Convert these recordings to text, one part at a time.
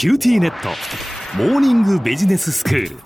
QTnet。モーニングビジネススクール。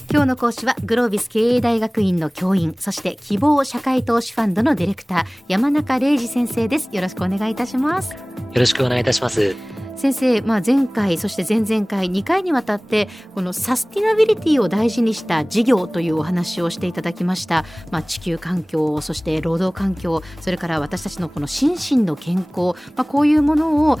今日の講師はグロービス経営大学院の教員そして KIBOW 社会投資ファンドのディレクター山中礼二先生です。よろしくお願いいたします。よろしくお願いいたします先生、まあ、前回そして前々回2回にわたってこのサスティナビリティを大事にした事業というお話をしていただきました、まあ、地球環境そして労働環境それから私たちのこの心身の健康、まあ、こういうものを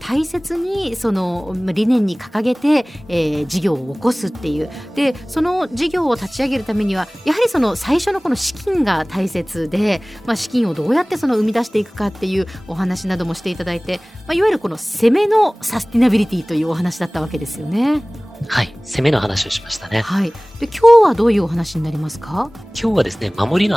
大切にその理念に掲げて、えー、事業を起こすっていう。でその事業を立ち上げるためにはやはりその最初のこの資金が大切で、まあ、資金をどうやってその生み出していくかっていうお話などもしていただいて、まあ、いわゆるこの攻めのサスティナビリティというお話だったわけですよね。はい、攻めの話をしましたね。はい。で、今日はどういうお話になりますか？今日はですね、守りの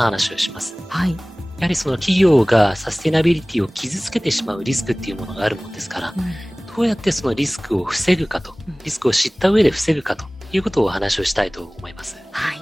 話をします。はい。やはりその企業がサステナビリティを傷つけてしまうリスクっていうものがあるもんですから、うん、どうやってそのリスクを防ぐかと、リスクを知った上で防ぐかということをお話をしたいと思います。はい。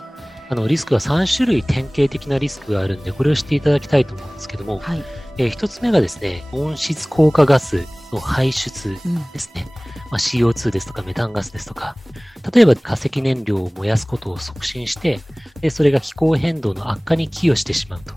あの、リスクは3種類典型的なリスクがあるんで、これを知っていただきたいと思うんですけども、はい。えー、一つ目がですね、温室効果ガスの排出ですね。うんまあ、CO2 ですとかメタンガスですとか、例えば化石燃料を燃やすことを促進して、でそれが気候変動の悪化に寄与してしまうと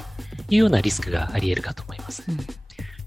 いうようなリスクがあり得るかと思います。うん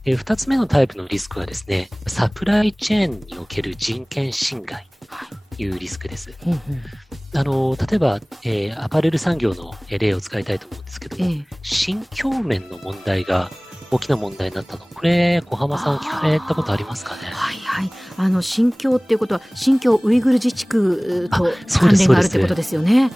で2つ目のタイプのリスクはですね、サプライチェーンにおける人権侵害というリスクです。はいあの例えば、えー、アパレル産業の例を使いたいと思うんですけども、ええ、新境面の問題が大きな問題になったの。これ、小浜さん聞かれたことありますかね？はいはい。あの、新疆っていうことは、新疆ウイグル自治区と関連があるってことですよね。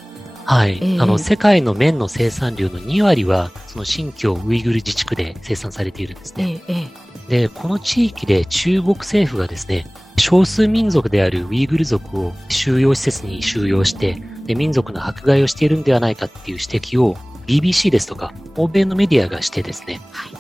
はい、えー、あの世界の綿の生産量の2割はその新疆ウイグル自治区で生産されているんですね。えー、でこの地域で中国政府がですね少数民族であるウイグル族を収容施設に収容してで民族の迫害をしているんではないかっていう指摘を BBC ですとか欧米のメディアがしてですね、はい、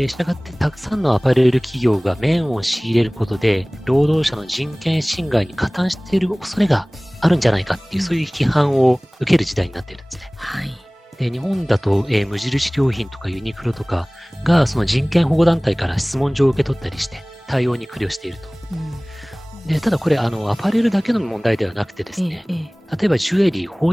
で、したがってたくさんのアパレル企業が麺を仕入れることで、労働者の人権侵害に加担している恐れがあるんじゃないかっていう、そういう批判を受ける時代になっているんですね。はい。で、日本だと、えー、無印良品とかユニクロとかが、その人権保護団体から質問状を受け取ったりして、対応に苦慮していると。うん、でただこれ、あの、アパレルだけの問題ではなくてですね、ええ、例えばジュエリー、宝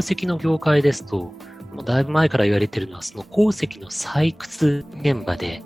石の業界ですと、もうだいぶ前から言われているのは、その鉱石の採掘現場で、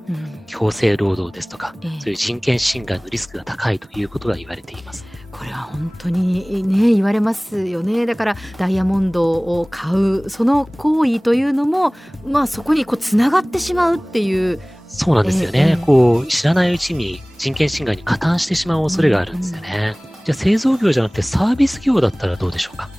強制労働ですとか、うん、そういう人権侵害のリスクが高いということが言われています。これは本当にね、言われますよね。だから、ダイヤモンドを買う、その行為というのも、まあ、そこにこう、つながってしまうっていう。そうなんですよね。えー、こう、知らないうちに人権侵害に加担してしまう恐れがあるんですよね。うん、じゃあ、製造業じゃなくてサービス業だったらどうでしょうか？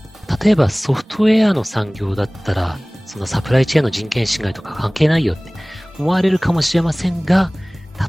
例えばソフトウェアの産業だったら、そのサプライチェーンの人権侵害とか関係ないよって思われるかもしれませんが、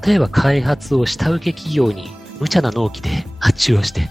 例えば開発を下請け企業に無茶な納期で発注をして、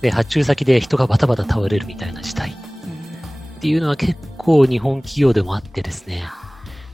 で、発注先で人がバタバタ倒れるみたいな事態っていうのは結構日本企業でもあってですね、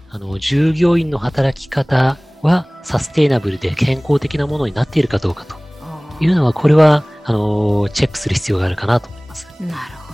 あの、従業員の働き方はサステイナブルで健康的なものになっているかどうかというのは、これは、あの、チェックする必要があるかなと思います。なるほど。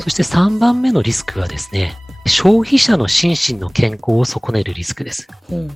そして3番目のリスクはですね、消費者の心身の健康を損ねるリスクです。うん、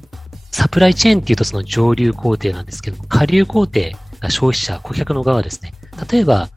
サプライチェーンっていうとその上流工程なんですけども、下流工程が消費者、顧客の側ですね。例えば、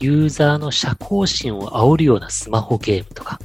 ユーザーの社交心を煽るようなスマホゲームとか、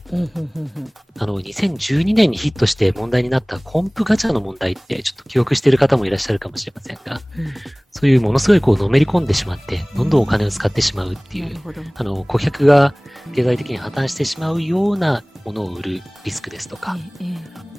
あの、2012年にヒットして問題になったコンプガチャの問題ってちょっと記憶している方もいらっしゃるかもしれませんが、うん、そういうものすごいこうのめり込んでしまって、どんどんお金を使ってしまうっていう、あの、顧客が経済的に破綻してしまうようなものを売るリスクですとか、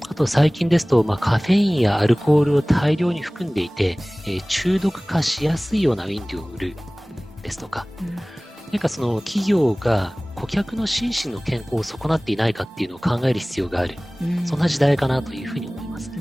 あと最近ですと、まあ、カフェインやアルコールを大量に含んでいて、えー、中毒化しやすいような飲料を売るですとか、うんなんかその企業が顧客の心身の健康を損なっていないかっていうのを考える必要がある。そんな時代かなというふうに思います。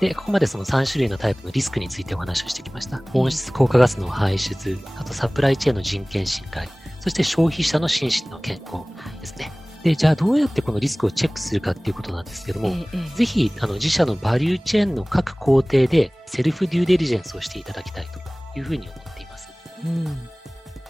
で、ここまでその3種類のタイプのリスクについてお話をしてきました。温室効果ガスの排出、あとサプライチェーンの人権侵害、そして消費者の心身の健康ですね。で、じゃあどうやってこのリスクをチェックするかっていうことなんですけども、ええ、ぜひ、あの、自社のバリューチェーンの各工程でセルフデューデリジェンスをしていただきたいというふうに思っています。うん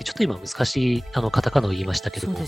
ちょっと今難しいあのカタカナを言いましたけども、ね、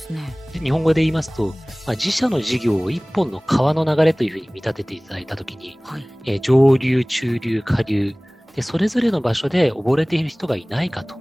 日本語で言いますと、まあ、自社の事業を一本の川の流れというふうに見立てていただいたときに、はい、えー、上流、中流、下流、で、それぞれの場所で溺れている人がいないかと、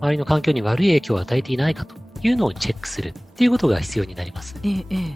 周りの環境に悪い影響を与えていないかというのをチェックするっていうことが必要になります。ええ、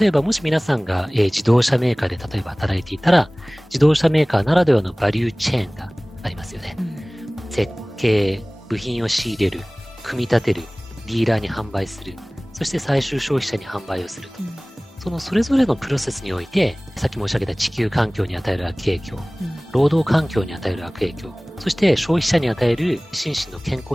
例えば、もし皆さんが、えー、自動車メーカーで例えば働いていたら、自動車メーカーならではのバリューチェーンがありますよね。うん、設計、部品を仕入れる、組み立てる、ディーラーに販売する、そして最終消費者に販売をすると。うんそのそれぞれのプロセスにおいて、さっき申し上げた地球環境に与える悪影響、うん、労働環境に与える悪影響、そして消費者に与える心身の健康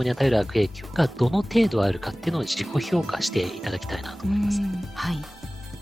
に与える悪影響がどの程度あるかっていうのを自己評価していただきたいなと思います。はい。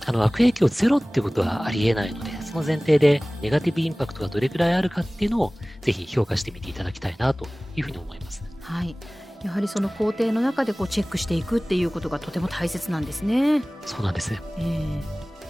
あの悪影響ゼロってことはありえないので、その前提でネガティブインパクトがどれくらいあるかっていうのをぜひ評価してみていただきたいなというふうに思います。はい。やはりその工程の中でこうチェックしていくっていうことがとても大切なんですね。そうなんです。えー、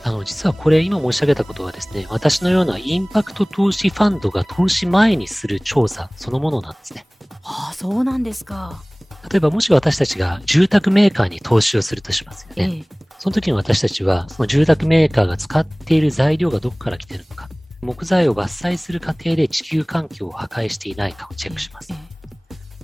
あの、実はこれ今申し上げたことはですね、私のようなインパクト投資ファンドが投資前にする調査そのものなんですね。ああ、そうなんですか。例えばもし私たちが住宅メーカーに投資をするとしますよね。ええ、その時に私たちは、その住宅メーカーが使っている材料がどこから来ているのか、木材を伐採する過程で地球環境を破壊していないかをチェックします。え、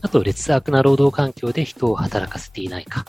あと、劣悪な労働環境で人を働かせていないか。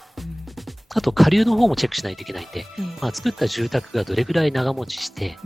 あと、下流の方もチェックしないといけないんで、まあ、作った住宅がどれぐらい長持ちして、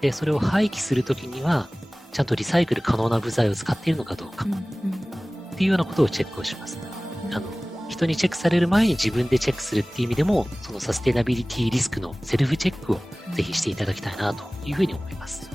で、それを廃棄するときには、ちゃんとリサイクル可能な部材を使っているのかどうか、っていうようなことをチェックをします。あの、人にチェックされる前に自分でチェックするっていう意味でも、そのサステナビリティリスクのセルフチェックをぜひしていただきたいなというふうに思います。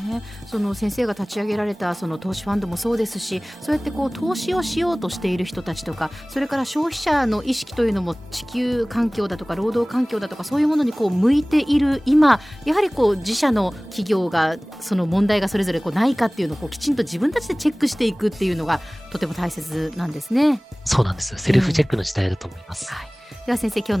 ね、その先生が立ち上げられたその投資ファンドもそうですしそうやってこう投資をしようとしている人たちとかそれから消費者の意識というのも地球環境だとか労働環境だとかそういうものにこう向いている今やはりこう自社の企業がその問題がそれぞれこうないかっていうのをこうきちんと自分たちでチェックしていくっていうのがとても大切なんですね。そうなんです。セルフチェックの時代だと思います、うん。はい、では先生今日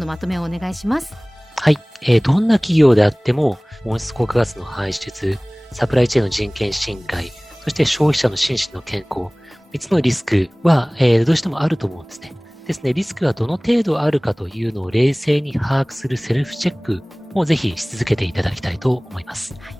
のまとめをお願いします。はい、えー、どんな企業であっても温室効果ガスの排出サプライチェーンの人権侵害、そして消費者の心身の健康、3つのリスクは、えー、どうしてもあると思うんですね。ですね、リスクがどの程度あるかというのを冷静に把握するセルフチェックをぜひし続けていただきたいと思います。はい、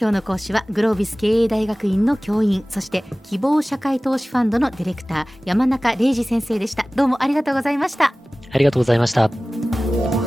今日の講師はグロービス経営大学院の教員そして希望社会投資ファンドのディレクター山中礼二先生でした。どうもありがとうございました。ありがとうございました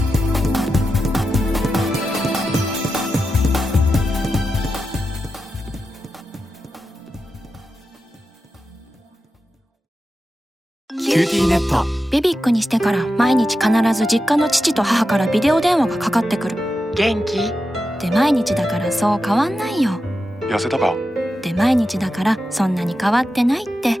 ックにしてから毎日必ず実家の父と母からビデオ電話がかかってくる。元気？で毎日だからそう変わんないよ。痩せたか？で毎日だからそんなに変わってないって。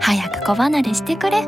早く子離れしてくれ。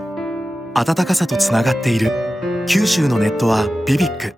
暖かさとつながっている。九州のネットはビビック